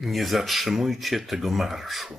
Nie zatrzymujcie tego marszu.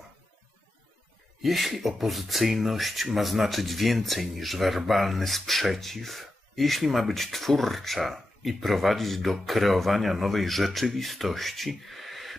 Jeśli opozycyjność ma znaczyć więcej niż werbalny sprzeciw, jeśli ma być twórcza i prowadzić do kreowania nowej rzeczywistości,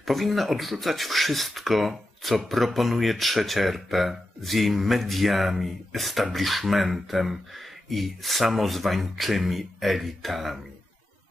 powinna odrzucać wszystko, co proponuje trzecia RP z jej mediami, establishmentem i samozwańczymi elitami.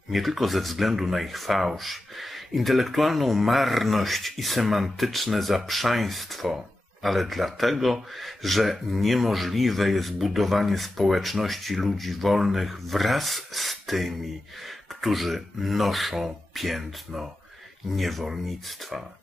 Nie tylko ze względu na ich fałsz, intelektualną marność i semantyczne zaprzaństwo, ale dlatego, że niemożliwe jest budowanie społeczności ludzi wolnych wraz z tymi, którzy noszą piętno niewolnictwa.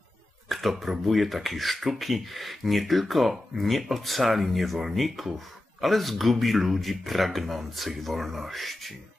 Kto próbuje takiej sztuki, nie tylko nie ocali niewolników, ale zgubi ludzi pragnących wolności.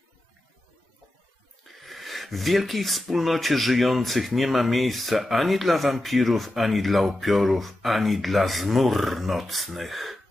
W wielkiej wspólnocie żyjących nie ma miejsca ani dla wampirów, ani dla upiorów, ani dla zmur nocnych.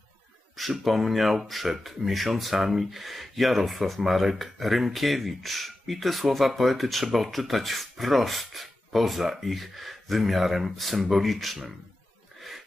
Przypomniał przed miesiącami Jarosław Marek Rymkiewicz. I te słowa poety trzeba odczytać wprost, poza ich wymiarem symbolicznym.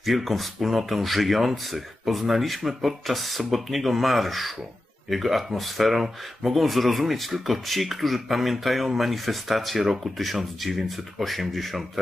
Wielką wspólnotę żyjących poznaliśmy podczas sobotniego marszu. Jego atmosferę mogą zrozumieć tylko ci, którzy pamiętają manifestację roku 1980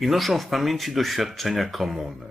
i noszą w pamięci doświadczenia komuny.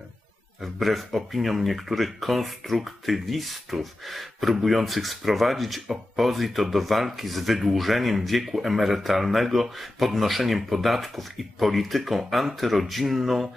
Wbrew opiniom niektórych konstruktywistów próbujących sprowadzić opozyto do walki z wydłużeniem wieku emerytalnego, podnoszeniem podatków i polityką antyrodzinną,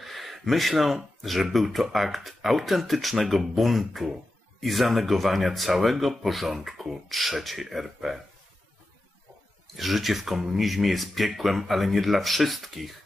myślę, że był to akt autentycznego buntu i zanegowania całego porządku trzeciej RP. Życie w komunizmie jest piekłem, ale nie dla wszystkich,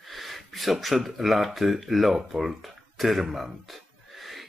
pisał przed laty Leopold Tyrmand.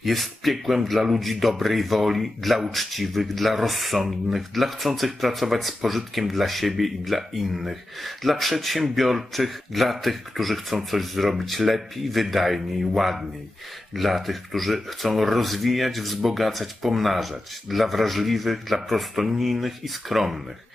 Jest piekłem dla ludzi dobrej woli, dla uczciwych, dla rozsądnych, dla chcących pracować z pożytkiem dla siebie i dla innych, dla przedsiębiorczych, dla tych, którzy chcą coś zrobić lepiej, wydajniej, ładniej, dla tych, którzy chcą rozwijać, wzbogacać, pomnażać, dla wrażliwych, dla prostonijnych i skromnych,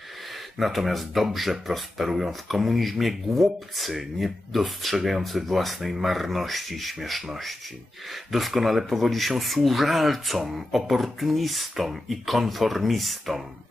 Natomiast dobrze prosperują w komunizmie głupcy, nie dostrzegający własnej marności i śmieszności. Doskonale powodzi się służalcom, oportunistom i konformistom.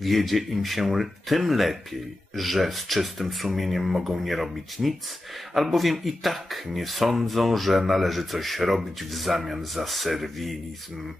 Wiedzie im się tym lepiej, że z czystym sumieniem mogą nie robić nic, albowiem i tak nie sądzą, że należy coś robić w zamian za serwilizm.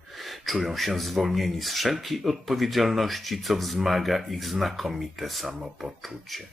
Czują się zwolnieni z wszelkiej odpowiedzialności, co wzmaga ich znakomite samopoczucie.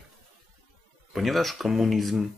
Ponieważ komunizm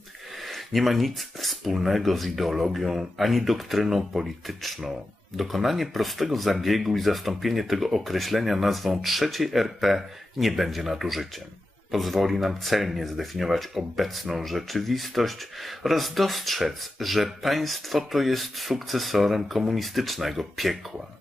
nie ma nic wspólnego z ideologią ani doktryną polityczną, Dokonanie prostego zabiegu i zastąpienie tego określenia nazwą trzeciej RP nie będzie nadużyciem. Pozwoli nam celnie zdefiniować obecną rzeczywistość oraz dostrzec, że państwo to jest sukcesorem komunistycznego piekła.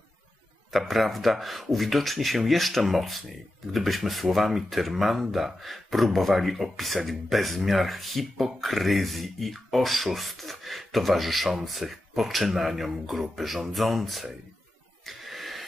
Ta prawda uwidoczni się jeszcze mocniej, gdybyśmy słowami Tyrmanda próbowali opisać bezmiar hipokryzji i oszustw towarzyszących poczynaniom grupy rządzącej.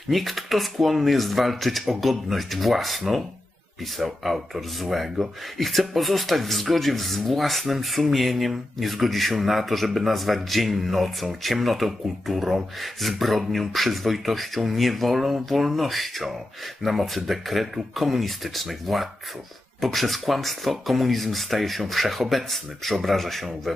Nikt, kto skłonny jest walczyć o godność własną, pisał autor złego, i chce pozostać w zgodzie z własnym sumieniem, nie zgodzi się na to, żeby nazwać dzień nocą, ciemnotę kulturą, zbrodnią przyzwoitością, niewolą wolnością na mocy dekretu komunistycznych władców. Poprzez kłamstwo komunizm staje się wszechobecny, przeobraża się we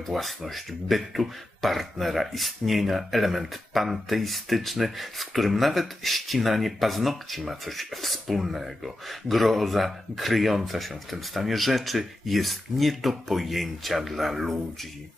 własność bytu, partnera istnienia, element panteistyczny, z którym nawet ścinanie paznokci ma coś wspólnego. Groza kryjąca się w tym stanie rzeczy jest nie do pojęcia dla ludzi.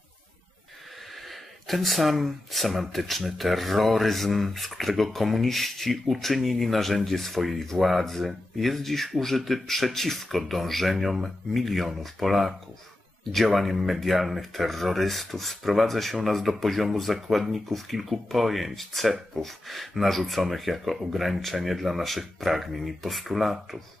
Ten sam semantyczny terroryzm, z którego komuniści uczynili narzędzie swojej władzy, jest dziś użyty przeciwko dążeniom milionów Polaków. Działaniem medialnych terrorystów sprowadza się nas do poziomu zakładników kilku pojęć, cepów, narzuconych jako ograniczenie dla naszych pragnień i postulatów.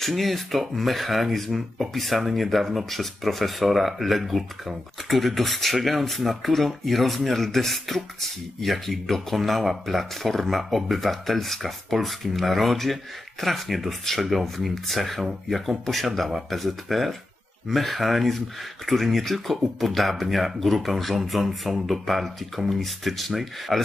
Czy nie jest to mechanizm opisany niedawno przez profesora Legutkę, który dostrzegając naturę i rozmiar destrukcji, jakiej dokonała Platforma Obywatelska w polskim narodzie, trafnie dostrzegał w nim cechę, jaką posiadała PZPR? Mechanizm, który nie tylko upodabnia grupę rządzącą do partii komunistycznej, ale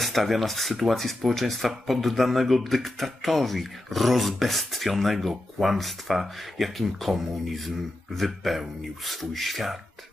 stawia nas w sytuacji społeczeństwa poddanego dyktatowi rozbestwionego kłamstwa, jakim komunizm wypełnił swój świat.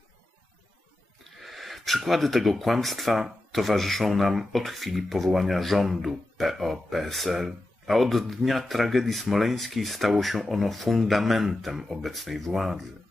Przykłady tego kłamstwa towarzyszą nam od chwili powołania rządu PO-PSL, a od dnia tragedii smoleńskiej stało się ono fundamentem obecnej władzy.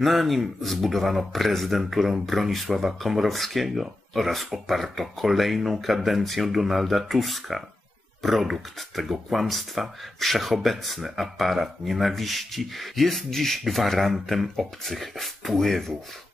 Na nim zbudowano prezydenturę Bronisława Komorowskiego oraz oparto kolejną kadencję Donalda Tuska. Produkt tego kłamstwa, wszechobecny aparat nienawiści, jest dziś gwarantem obcych wpływów.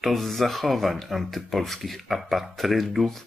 To z zachowań antypolskich apatrydów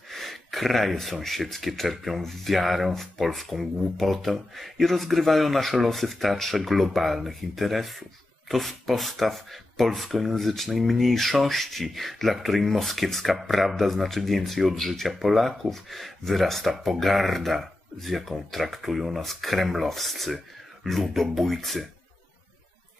kraje sąsiedzkie czerpią wiarę w polską głupotę i rozgrywają nasze losy w teatrze globalnych interesów. To z postaw polskojęzycznej mniejszości, dla której moskiewska prawda znaczy więcej od życia Polaków, wyrasta pogarda, z jaką traktują nas kremlowscy ludobójcy.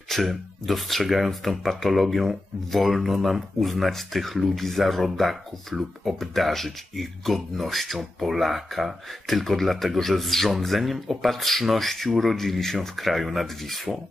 Czy dostrzegając tę patologię, wolno nam uznać tych ludzi za rodaków lub obdarzyć ich godnością Polaka, tylko dlatego, że z rządzeniem opatrzności urodzili się w kraju nad Wisłą?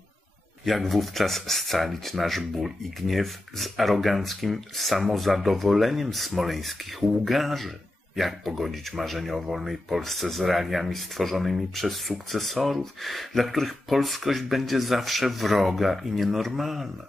Jak wówczas scalić nasz ból i gniew z aroganckim samozadowoleniem smoleńskich łgarzy? Jak pogodzić marzenie o wolnej Polsce z realiami stworzonymi przez sukcesorów, dla których polskość będzie zawsze wroga i nienormalna?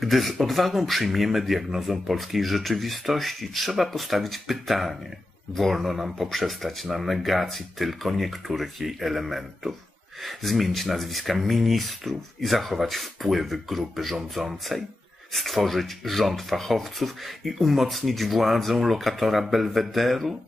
Gdy z odwagą przyjmiemy diagnozę polskiej rzeczywistości, trzeba postawić pytanie: wolno nam poprzestać na negacji tylko niektórych jej elementów? Zmienić nazwiska ministrów i zachować wpływy grupy rządzącej, stworzyć rząd fachowców i umocnić władzę lokatora Belwederu,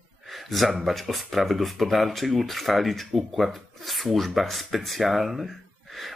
zadbać o sprawy gospodarcze i utrwalić układ w służbach specjalnych,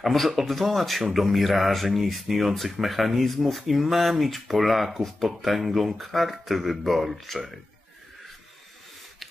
a może odwołać się do miraży nieistniejących mechanizmów i mamić Polaków potęgą karty wyborczej.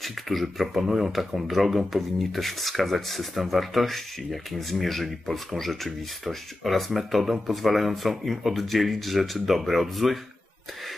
Ci, którzy proponują taką drogę, powinni też wskazać system wartości, jakim zmierzyli polską rzeczywistość oraz metodę pozwalającą im oddzielić rzeczy dobre od złych.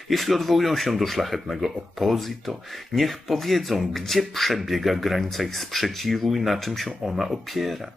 Jeśli odwołują się do szlachetnego opozito, niech powiedzą, gdzie przebiega granica ich sprzeciwu i na czym się ona opiera.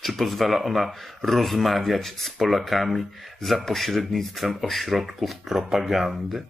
Czy pozwala ona rozmawiać z Polakami za pośrednictwem ośrodków propagandy?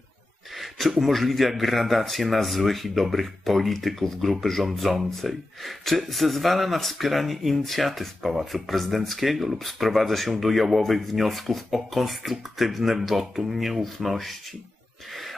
Czy umożliwia gradację na złych i dobrych polityków grupy rządzącej? Czy zezwala na wspieranie inicjatyw Pałacu Prezydenckiego lub sprowadza się do jałowych wniosków o konstruktywne wotum nieufności?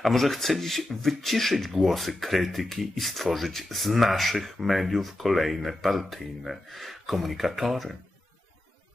A może chce dziś wyciszyć głosy krytyki i stworzyć z naszych mediów kolejne partyjne komunikatory?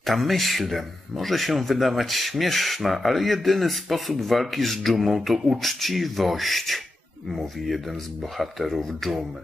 Ta myśl może się wydawać śmieszna, ale jedyny sposób walki z dżumą to uczciwość, mówi jeden z bohaterów dżumy.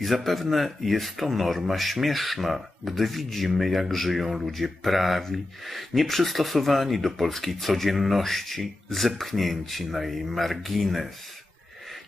I zapewne jest to norma śmieszna, gdy widzimy, jak żyją ludzie prawi, nieprzystosowani do polskiej codzienności, zepchnięci na jej margines.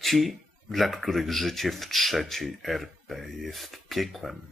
Ci, dla których życie w trzeciej RP jest piekłem.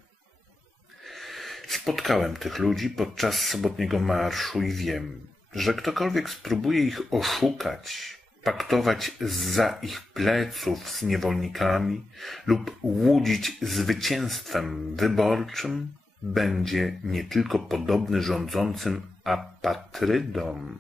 Spotkałem tych ludzi podczas sobotniego marszu i wiem, że ktokolwiek spróbuje ich oszukać, paktować za ich pleców z niewolnikami lub łudzić zwycięstwem wyborczym, będzie nie tylko podobny rządzącym apatrydom,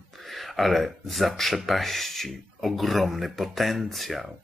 ale zaprzepaści ogromny potencjał.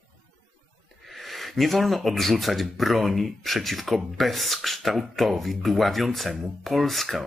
Nie wolno odrzucać broni przeciwko bezkształtowi dławiącemu Polskę.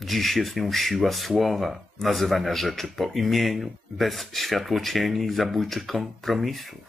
Dziś jest nią siła słowa, nazywania rzeczy po imieniu, bez światłocieni i zabójczych kompromisów.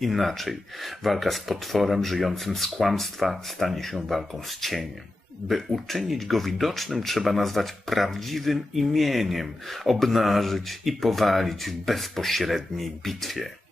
Inaczej, walka z potworem żyjącym z kłamstwa stanie się walką z cieniem. By uczynić go widocznym, trzeba nazwać prawdziwym imieniem, obnażyć i powalić w bezpośredniej bitwie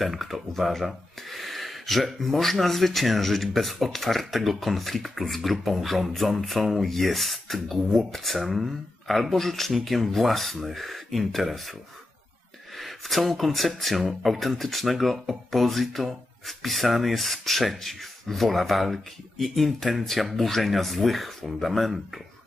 ten, kto uważa, że można zwyciężyć bez otwartego konfliktu z grupą rządzącą, jest głupcem albo rzecznikiem własnych interesów. W całą koncepcję autentycznego opozito wpisany jest sprzeciw, wola walki i intencja burzenia złych fundamentów.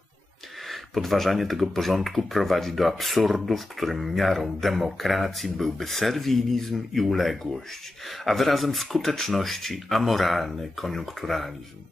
Podważanie tego porządku prowadzi do absurdu, w którym miarą demokracji byłby serwilizm i uległość, a wyrazem skuteczności amoralny koniunkturalizm.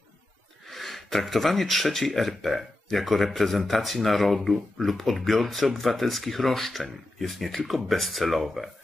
Traktowanie trzeciej RP jako reprezentacji narodu lub odbiorcy obywatelskich roszczeń jest nie tylko bezcelowe,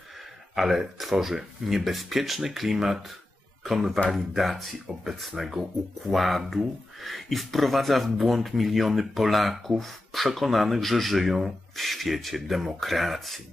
ale tworzy niebezpieczny klimat konwalidacji obecnego układu i wprowadza w błąd miliony Polaków przekonanych, że żyją w świecie demokracji.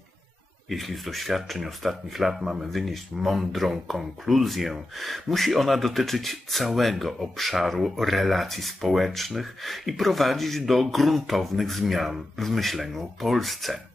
Jeśli z doświadczeń ostatnich lat mamy wynieść mądrą konkluzję, musi ona dotyczyć całego obszaru relacji społecznych i prowadzić do gruntownych zmian w myśleniu o Polsce.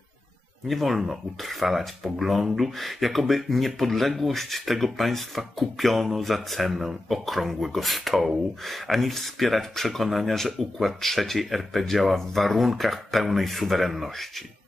Nie wolno utrwalać poglądu, jakoby niepodległość tego państwa kupiono za cenę okrągłego stołu, ani wspierać przekonania, że układ trzeciej RP działa w warunkach pełnej suwerenności.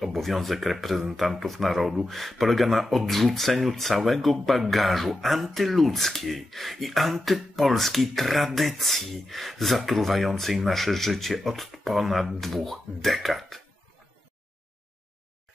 Obowiązek reprezentantów narodu polega na odrzuceniu całego bagażu antyludzkiej i antypolskiej tradycji zatruwającej nasze życie od ponad dwóch dekad.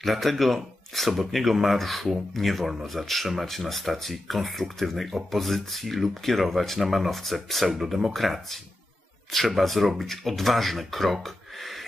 Dlatego sobotniego marszu nie wolno zatrzymać na stacji konstruktywnej opozycji lub kierować na manowce pseudodemokracji. Trzeba zrobić odważny krok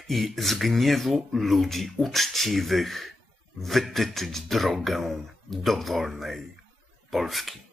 i z gniewu ludzi uczciwych wytyczyć drogę do wolnej Polski.